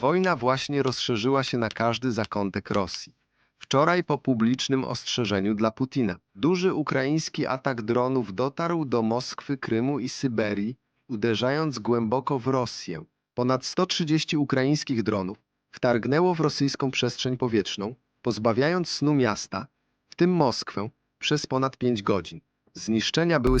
Wojna właśnie rozszerzyła się na każdy zakątek Rosji. Wczoraj po publicznym ostrzeżeniu dla Putina duży ukraiński atak dronów dotarł do Moskwy, Krymu i Syberii, uderzając głęboko w Rosję. Ponad 130 ukraińskich dronów wtargnęło w rosyjską przestrzeń powietrzną, pozbawiając snu miasta, w tym Moskwę, przez ponad 5 godzin. Zniszczenia były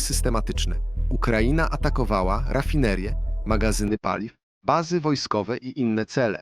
systematyczne. Ukraina atakowała rafinerie, magazyny paliw, bazy wojskowe i inne cele.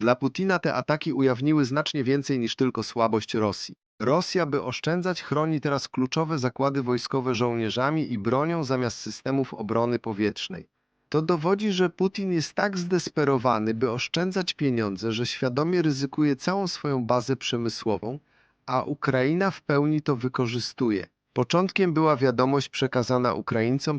Dla Putina te ataki ujawniły znacznie więcej niż tylko słabość Rosji. Rosja, by oszczędzać, chroni teraz kluczowe zakłady wojskowe żołnierzami i bronią zamiast systemów obrony powietrznej. To dowodzi, że Putin jest tak zdesperowany, by oszczędzać pieniądze, że świadomie ryzykuje całą swoją bazę przemysłową, a Ukraina w pełni to wykorzystuje. Początkiem była wiadomość przekazana Ukraińcom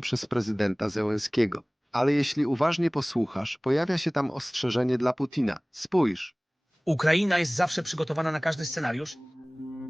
przez prezydenta Zełenskiego. Ale jeśli uważnie posłuchasz, pojawia się tam ostrzeżenie dla Putina. Spójrz. Ukraina jest zawsze przygotowana na każdy scenariusz.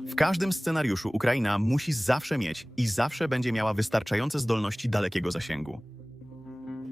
W każdym scenariuszu Ukraina musi zawsze mieć i zawsze będzie miała wystarczające zdolności dalekiego zasięgu.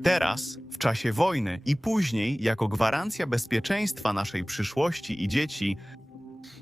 Teraz, w czasie wojny i później, jako gwarancja bezpieczeństwa naszej przyszłości i dzieci,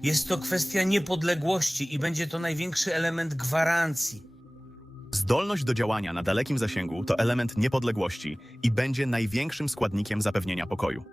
Jest to kwestia niepodległości i będzie to największy element gwarancji. Zdolność do działania na dalekim zasięgu to element niepodległości i będzie największym składnikiem zapewnienia pokoju.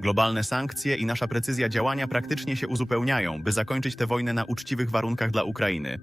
Globalne sankcje i nasza precyzja działania praktycznie się uzupełniają, by zakończyć tę wojnę na uczciwych warunkach dla Ukrainy.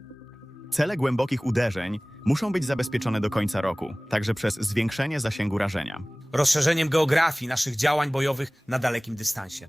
Cele głębokich uderzeń muszą być zabezpieczone do końca roku, także przez zwiększenie zasięgu rażenia. Rozszerzeniem geografii naszych działań bojowych na dalekim dystansie.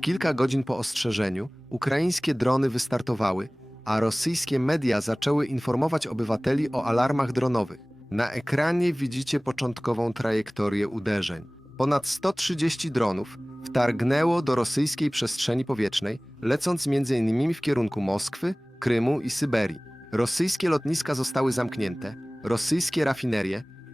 Kilka godzin po ostrzeżeniu ukraińskie drony wystartowały, a rosyjskie media zaczęły informować obywateli o alarmach dronowych. Na ekranie widzicie początkową trajektorię uderzeń. Ponad 130 dronów wtargnęło do rosyjskiej przestrzeni powietrznej, lecąc m.in. w kierunku Moskwy, Krymu i Syberii. Rosyjskie lotniska zostały zamknięte, rosyjskie rafinerie,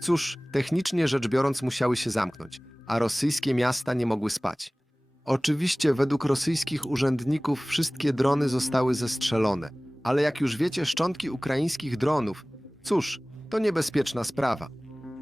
cóż, technicznie rzecz biorąc, musiały się zamknąć, a rosyjskie miasta nie mogły spać. Oczywiście, według rosyjskich urzędników wszystkie drony zostały zestrzelone, ale jak już wiecie, szczątki ukraińskich dronów, cóż, to niebezpieczna sprawa.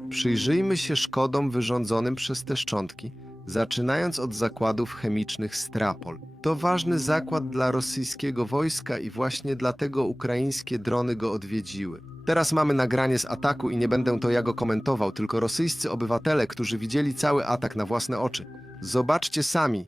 Przyjrzyjmy się szkodom wyrządzonym przez te szczątki, zaczynając od zakładów chemicznych Strapol. To ważny zakład dla rosyjskiego wojska i właśnie dlatego ukraińskie drony go odwiedziły. Teraz mamy nagranie z ataku i nie będę to ja go komentował, tylko rosyjscy obywatele, którzy widzieli cały atak na własne oczy. Zobaczcie sami,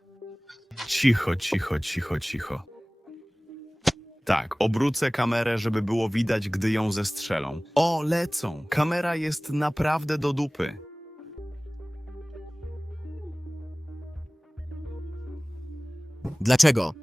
Cicho, cicho, cicho, cicho. Tak, obrócę kamerę, żeby było widać, gdy ją zestrzelą. O, lecą! Kamera jest naprawdę do dupy. Dlaczego?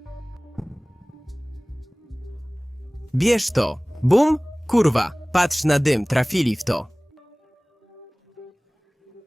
Bierz to! Bum! Kurwa! Patrz na dym, trafili w to.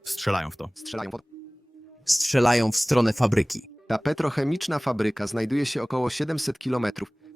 Strzelają w to. strzelają w stronę fabryki. Ta petrochemiczna fabryka znajduje się około 700 km,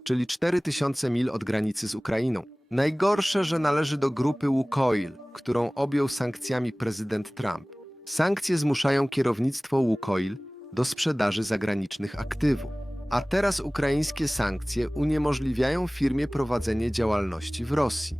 czyli 4000 mil od granicy z Ukrainą. Najgorsze, że należy do grupy Łukoil, którą objął sankcjami prezydent Trump. Sankcje zmuszają kierownictwo Łukoil do sprzedaży zagranicznych aktywów. A teraz ukraińskie sankcje uniemożliwiają firmie prowadzenie działalności w Rosji.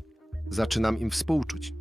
Zaczynam im współczuć.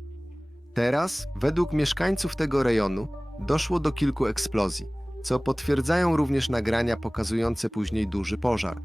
Teraz, według mieszkańców tego rejonu, doszło do kilku eksplozji co potwierdzają również nagrania pokazujące później duży pożar.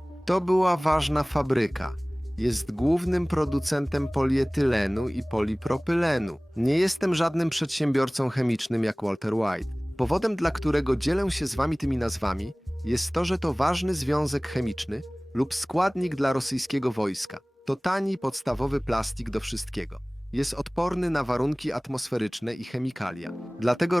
To była ważna fabryka. Jest głównym producentem polietylenu i polipropylenu. Nie jestem żadnym przedsiębiorcą chemicznym jak Walter White. Powodem, dla którego dzielę się z wami tymi nazwami, jest to, że to ważny związek chemiczny lub składnik dla rosyjskiego wojska. To tani, podstawowy plastik do wszystkiego jest odporny na warunki atmosferyczne i chemikalia. Dlatego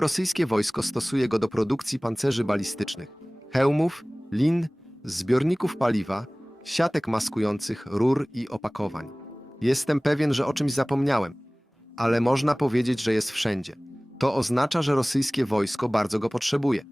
rosyjskie wojsko stosuje go do produkcji pancerzy balistycznych, hełmów, lin, zbiorników paliwa, siatek maskujących, rur i opakowań. Jestem pewien, że o czymś zapomniałem, ale można powiedzieć, że jest wszędzie. To oznacza, że rosyjskie wojsko bardzo go potrzebuje.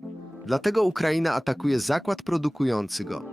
Dlatego Ukraina atakuje zakład produkujący go.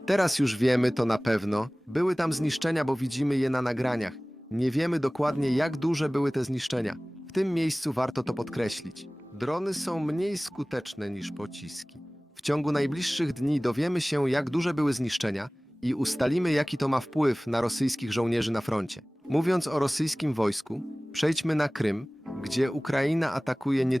Teraz już wiemy to na pewno. Były tam zniszczenia, bo widzimy je na nagraniach. Nie wiemy dokładnie, jak duże były te zniszczenia. W tym miejscu warto to podkreślić. Drony są mniej skuteczne niż pociski. W ciągu najbliższych dni dowiemy się, jak duże były zniszczenia i ustalimy, jaki to ma wpływ na rosyjskich żołnierzy na froncie. Mówiąc o rosyjskim wojsku, przejdźmy na Krym, gdzie Ukraina atakuje nie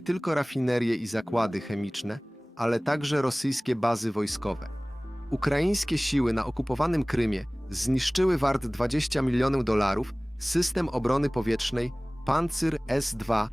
tylko rafinerie i zakłady chemiczne, ale także rosyjskie bazy wojskowe. Ukraińskie siły na okupowanym Krymie zniszczyły wart 20 milionów dolarów system obrony powietrznej Pancyr S-2.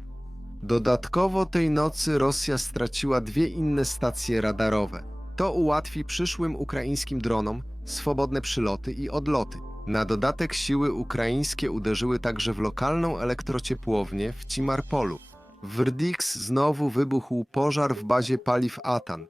Dodatkowo tej nocy Rosja straciła dwie inne stacje radarowe. To ułatwi przyszłym ukraińskim dronom swobodne przyloty i odloty. Na dodatek siły ukraińskie uderzyły także w lokalną elektrociepłownię w Cimarpolu. W Rdix znowu wybuchł pożar w bazie paliw Atan.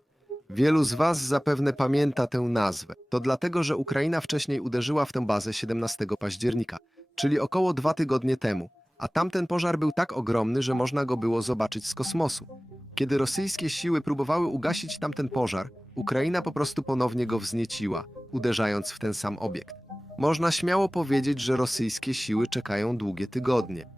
Wielu z Was zapewne pamięta tę nazwę. To dlatego, że Ukraina wcześniej uderzyła w tę bazę 17 października, czyli około dwa tygodnie temu, a tamten pożar był tak ogromny, że można go było zobaczyć z kosmosu. Kiedy rosyjskie siły próbowały ugasić tamten pożar, Ukraina po prostu ponownie go wznieciła, uderzając w ten sam obiekt. Można śmiało powiedzieć, że rosyjskie siły czekają długie tygodnie.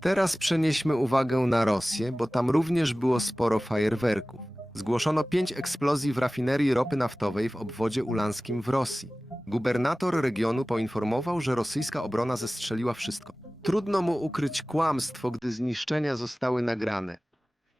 Teraz przenieśmy uwagę na Rosję, bo tam również było sporo fajerwerków. Zgłoszono pięć eksplozji w rafinerii ropy naftowej w obwodzie ulanskim w Rosji. Gubernator regionu poinformował, że rosyjska obrona zestrzeliła wszystko. Trudno mu ukryć kłamstwo, gdy zniszczenia zostały nagrane.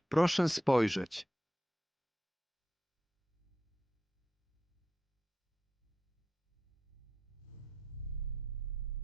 Proszę spojrzeć.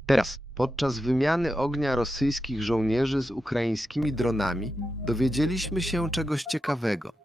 Teraz, podczas wymiany ognia rosyjskich żołnierzy z ukraińskimi dronami, dowiedzieliśmy się czegoś ciekawego.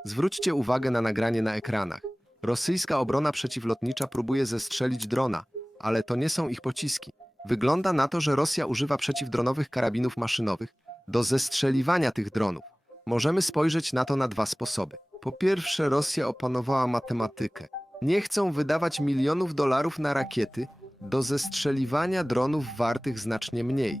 Zwróćcie uwagę na nagranie na ekranach. Rosyjska obrona przeciwlotnicza próbuje zestrzelić drona, ale to nie są ich pociski. Wygląda na to, że Rosja używa przeciwdronowych karabinów maszynowych do zestrzeliwania tych dronów. Możemy spojrzeć na to na dwa sposoby. Po pierwsze, Rosja opanowała matematykę. Nie chcą wydawać milionów dolarów na rakiety do zestrzeliwania dronów wartych znacznie mniej.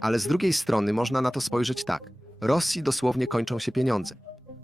Ale z drugiej strony można na to spojrzeć tak. Rosji dosłownie kończą się pieniądze.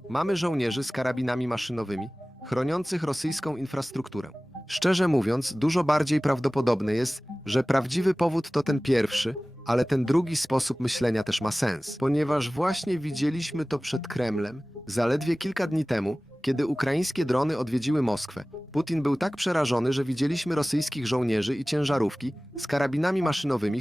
Mamy żołnierzy z karabinami maszynowymi, chroniących rosyjską infrastrukturę. Szczerze mówiąc, dużo bardziej prawdopodobne jest, że prawdziwy powód to ten pierwszy, ale ten drugi sposób myślenia też ma sens, ponieważ właśnie widzieliśmy to przed Kremlem zaledwie kilka dni temu, kiedy ukraińskie drony odwiedziły Moskwę. Putin był tak przerażony, że widzieliśmy rosyjskich żołnierzy i ciężarówki z karabinami maszynowymi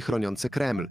chroniące Kreml.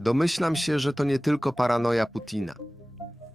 Domyślam się, że to nie tylko paranoja Putina.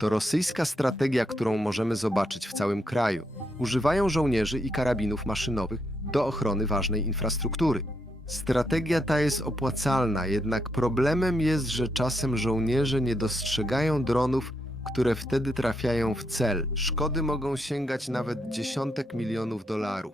To rosyjska strategia, którą możemy zobaczyć w całym kraju. Używają żołnierzy i karabinów maszynowych do ochrony ważnej infrastruktury. Strategia ta jest opłacalna, jednak problemem jest, że czasem żołnierze nie dostrzegają dronów, które wtedy trafiają w cel. Szkody mogą sięgać nawet dziesiątek milionów dolarów.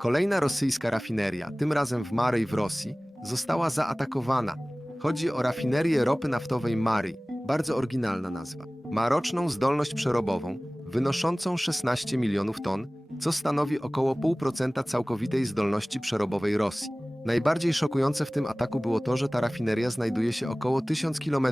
Kolejna rosyjska rafineria, tym razem w Maryi w Rosji, została zaatakowana. Chodzi o rafinerię ropy naftowej Mari, bardzo oryginalna nazwa. Ma roczną zdolność przerobową wynoszącą 16 milionów ton, co stanowi około 0,5% całkowitej zdolności przerobowej Rosji. Najbardziej szokujące w tym ataku było to, że ta rafineria znajduje się około 1000 km,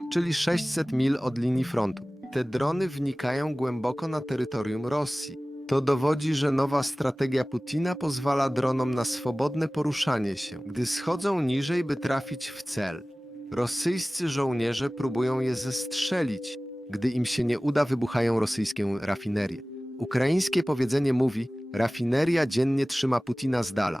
czyli 600 mil od linii frontu. Te drony wnikają głęboko na terytorium Rosji. To dowodzi, że nowa strategia Putina pozwala dronom na swobodne poruszanie się, gdy schodzą niżej, by trafić w cel. Rosyjscy żołnierze próbują je zestrzelić. Gdy im się nie uda, wybuchają rosyjskie rafinerie. Ukraińskie powiedzenie mówi: rafineria dziennie trzyma Putina z dala.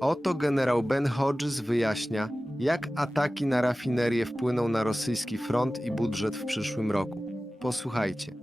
Oto generał Ben Hodges wyjaśnia, jak ataki na rafinerie wpłyną na rosyjski front i budżet w przyszłym roku. Posłuchajcie.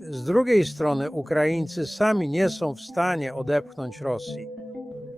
Z drugiej strony Ukraińcy sami nie są w stanie odepchnąć Rosji.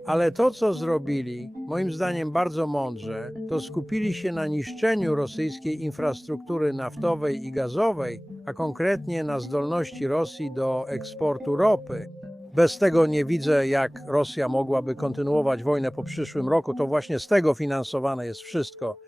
Ale to, co zrobili, moim zdaniem bardzo mądrze, to skupili się na niszczeniu rosyjskiej infrastruktury naftowej i gazowej, a konkretnie na zdolności Rosji do eksportu ropy. Bez tego nie widzę, jak Rosja mogłaby kontynuować wojnę po przyszłym roku. To właśnie z tego finansowane jest wszystko.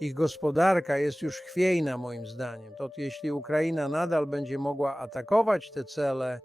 Ich gospodarka jest już chwiejna, moim zdaniem. To jeśli Ukraina nadal będzie mogła atakować te cele,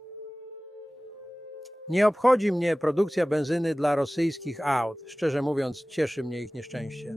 nie obchodzi mnie produkcja benzyny dla rosyjskich aut. Szczerze mówiąc, cieszy mnie ich nieszczęście.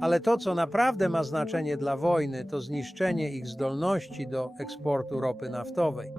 Ale to, co naprawdę ma znaczenie dla wojny, to zniszczenie ich zdolności do eksportu ropy naftowej.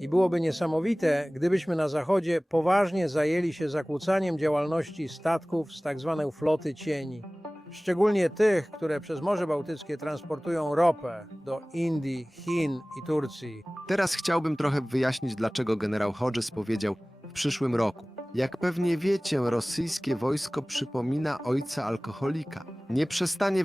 I byłoby niesamowite, gdybyśmy na Zachodzie poważnie zajęli się zakłócaniem działalności statków z tzw. floty cieni. Szczególnie tych, które przez Morze Bałtyckie transportują ropę do Indii, Chin i Turcji. Teraz chciałbym trochę wyjaśnić, dlaczego generał Hodges powiedział w przyszłym roku. Jak pewnie wiecie, rosyjskie wojsko przypomina ojca alkoholika. Nie przestanie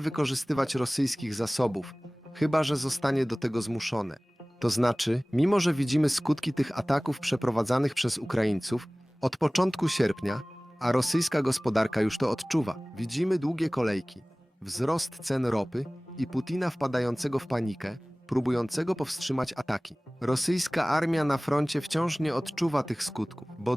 wykorzystywać rosyjskich zasobów, chyba że zostanie do tego zmuszone. To znaczy, mimo że widzimy skutki tych ataków przeprowadzanych przez Ukraińców od początku sierpnia, a rosyjska gospodarka już to odczuwa, widzimy długie kolejki, wzrost cen ropy i Putina wpadającego w panikę, próbującego powstrzymać ataki. Rosyjska armia na froncie wciąż nie odczuwa tych skutków, bo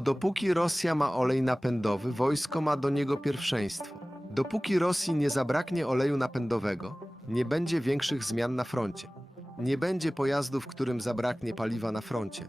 dopóki Rosja ma olej napędowy, wojsko ma do niego pierwszeństwo. Dopóki Rosji nie zabraknie oleju napędowego, nie będzie większych zmian na froncie. Nie będzie pojazdów, którym zabraknie paliwa na froncie.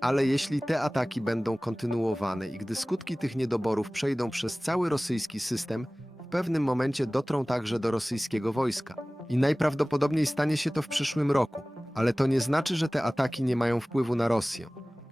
Ale jeśli te ataki będą kontynuowane i gdy skutki tych niedoborów przejdą przez cały rosyjski system, w pewnym momencie dotrą także do rosyjskiego wojska. I najprawdopodobniej stanie się to w przyszłym roku. Ale to nie znaczy, że te ataki nie mają wpływu na Rosję,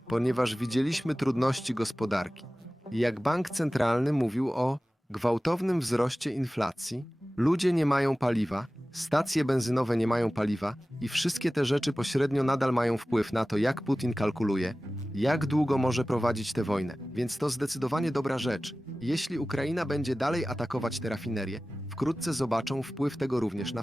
ponieważ widzieliśmy trudności gospodarki. I jak bank centralny mówił o gwałtownym wzroście inflacji, ludzie nie mają paliwa, stacje benzynowe nie mają paliwa i wszystkie te rzeczy pośrednio nadal mają wpływ na to, jak Putin kalkuluje, jak długo może prowadzić tę wojnę. Więc to zdecydowanie dobra rzecz. Jeśli Ukraina będzie dalej atakować te rafinerie, wkrótce zobaczą wpływ tego również na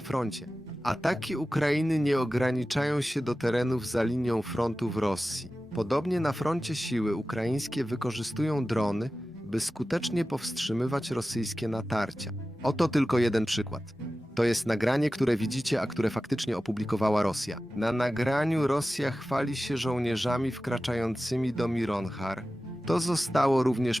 froncie. Ataki Ukrainy nie ograniczają się do terenów za linią frontu w Rosji. Podobnie na froncie siły ukraińskie wykorzystują drony, by skutecznie powstrzymywać rosyjskie natarcia. Oto tylko jeden przykład. To jest nagranie, które widzicie, a które faktycznie opublikowała Rosja. Na nagraniu Rosja chwali się żołnierzami wkraczającymi do Mironhar. To zostało również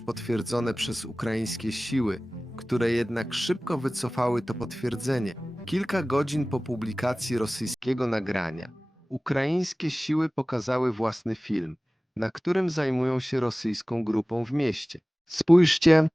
potwierdzone przez ukraińskie siły, które jednak szybko wycofały to potwierdzenie. Kilka godzin po publikacji rosyjskiego nagrania, ukraińskie siły pokazały własny film, na którym zajmują się rosyjską grupą w mieście. Spójrzcie,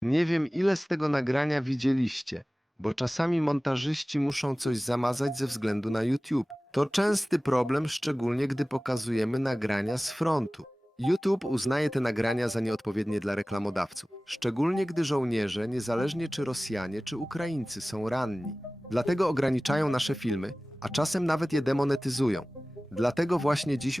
Nie wiem, ile z tego nagrania widzieliście, bo czasami montażyści muszą coś zamazać ze względu na YouTube. To częsty problem, szczególnie gdy pokazujemy nagrania z frontu. YouTube uznaje te nagrania za nieodpowiednie dla reklamodawców, szczególnie gdy żołnierze, niezależnie czy Rosjanie, czy Ukraińcy, są ranni. Dlatego ograniczają nasze filmy, a czasem nawet je demonetyzują. Dlatego właśnie dziś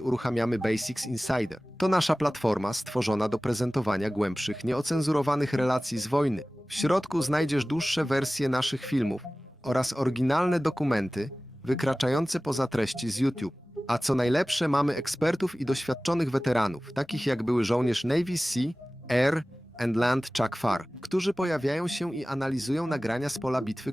uruchamiamy Basics Insider. To nasza platforma stworzona do prezentowania głębszych, nieocenzurowanych relacji z wojny. W środku znajdziesz dłuższe wersje naszych filmów oraz oryginalne dokumenty wykraczające poza treści z YouTube. A co najlepsze, mamy ekspertów i doświadczonych weteranów, takich jak były żołnierz Navy Sea, Air and Land Chuck Farr, którzy pojawiają się i analizują nagrania z pola bitwy,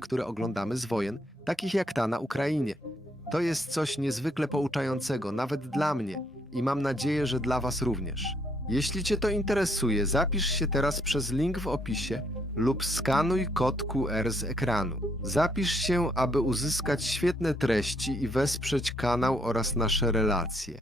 które oglądamy z wojen, takich jak ta na Ukrainie. To jest coś niezwykle pouczającego, nawet dla mnie, i mam nadzieję, że dla Was również. Jeśli Cię to interesuje, zapisz się teraz przez link w opisie lub skanuj kod QR z ekranu. Zapisz się, aby uzyskać świetne treści i wesprzeć kanał oraz nasze relacje.